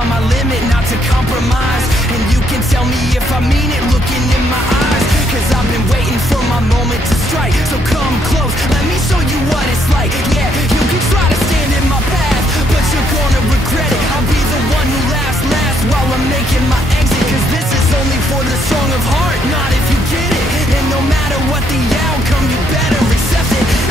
it, not to compromise. And you can tell me if I mean it looking in my eyes. Cause I've been waiting for my moment to strike. So come close,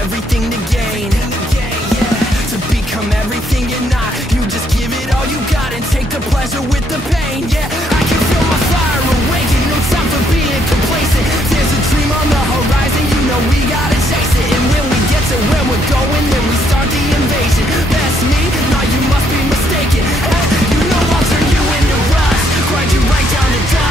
everything to gain. To become everything you're not. You just give it all you got And take the pleasure with the pain, yeah